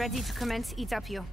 ready to commence Itapio.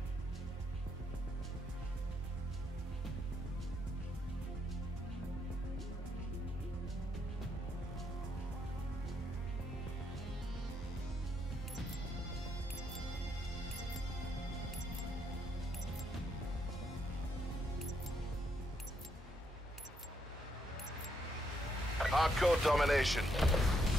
Hardcore domination.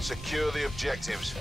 Secure the objectives.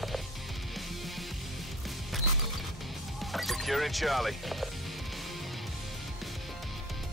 Securing Charlie.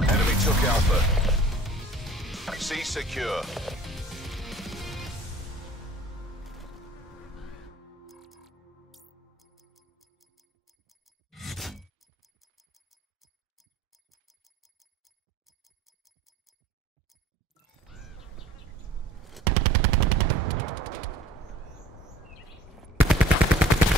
Enemy took Alpha. C secure.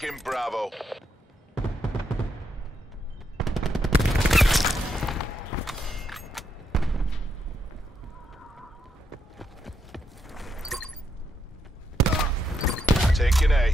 Taking Bravo. Taking A.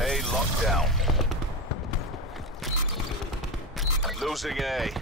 A locked down. Losing A.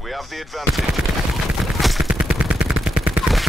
We have the advantage.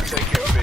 Taking B.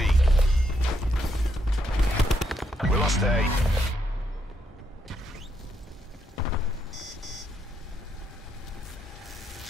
We lost A.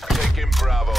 Taking Bravo.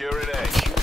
Securing A.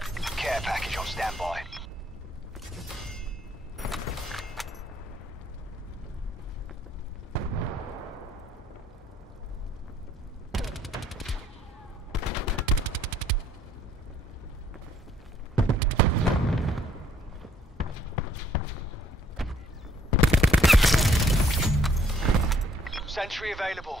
Sentry available.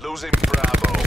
Losing Bravo.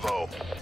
Bravo.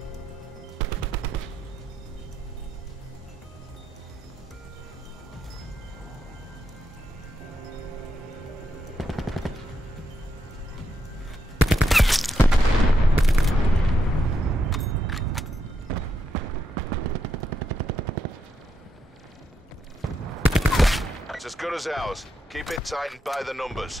As ours. Keep it tightened by the numbers.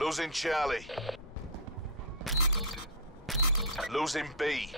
Losing Charlie. Losing B.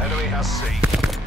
Enemy has C.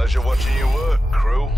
Pleasure watching you work, crew.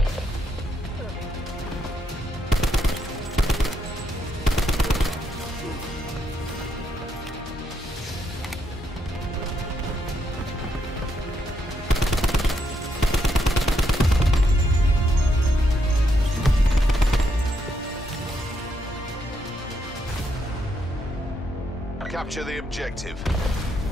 Capture the objective.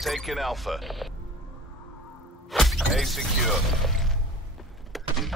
Taking Alpha. A secure.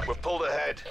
We're pulled ahead.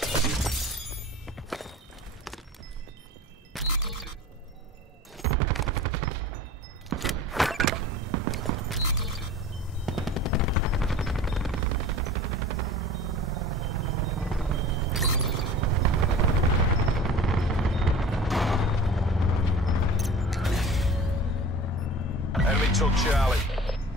Enemy took Charlie.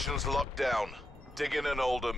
All locations locked down. Digging and Oldham.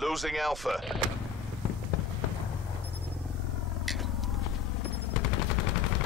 Losing Alpha.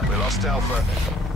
We lost Alpha.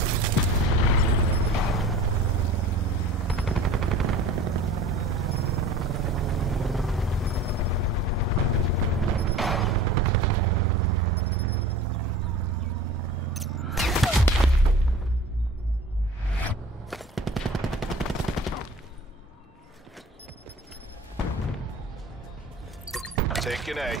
Taking A.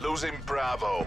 Losing Bravo.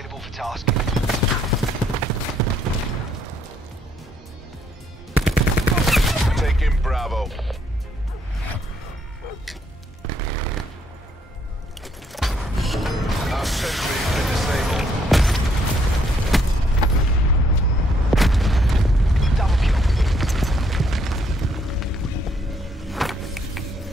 Available for tasking.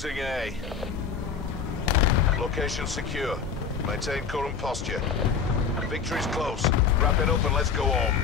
Losing A. Location secure. Maintain current posture. Victory's close. Wrap it up and let's go home.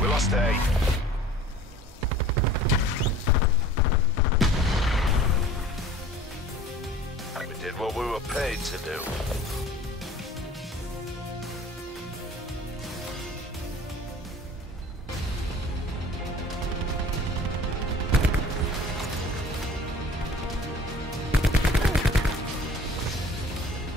We lost A. We did what we were paid to do.